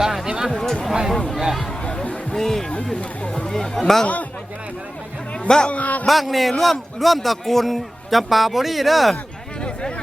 ซ่าใช่ไหมบังบังบังนี่ร่วมร่วมตระกูลจำปาบรีเด้อ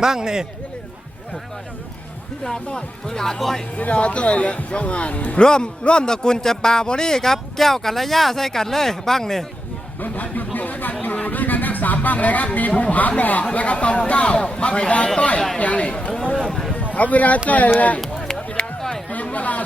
บังนี่ที่ดาต้อยเลยช่องงานร่วมร่วมตระกูลจำปาบรีครับ แก้วกันระยะใส่กันเลยบังนี่รถทันหยุดยืนกันอยู่ด้วยกันทั้งสามบ้างเลยครับ มีภูผาหมอกแล้วก็ตองเก้าพระบิดาต้อยอย่างนี้เอาเวลาต้อยเลยทีมเวลา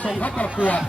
ส่งเข้าประกวด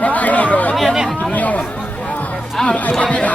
ก็ไอ้นี่เนี่ยเนี่ยถึงโยนอ้าวไอ้ที่ไหน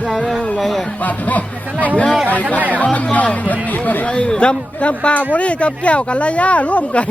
ได้ได้อะไรอะปัดโทษเนี่ยไอ้ไก่มันยอมเหมือนนี่ก็ได้จำจำปาบรีกับแก้วกันระยะร่วมกัน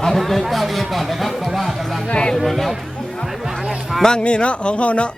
เอาคุณเดินเจ้าเองก่อนนะครับเพราะว่ากำลังต่อตัวแล้วบังนี่เนาะของเขาเนาะ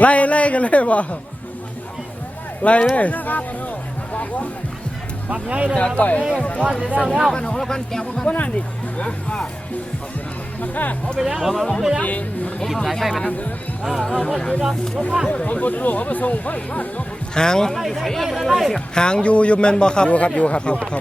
ไล่ไล่กันเลยบ่ไล่เลย กินสายไฟไปนั่งหางหางอยู่อยู่แม่นบ่ครับอยู่ครับอยู่ครับอยู่ครับ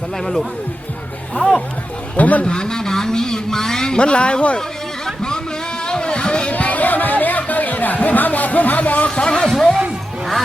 สไลด์มาหลุดโอ้มันฐานหน้าฐานมีอีกไหมมันหลายพ่อยพร้อมแล้วเก้าอี้ไปแล้วมาแล้วเก้าอี้น่ะคุณหาบอกคุณหาบอกสองห้า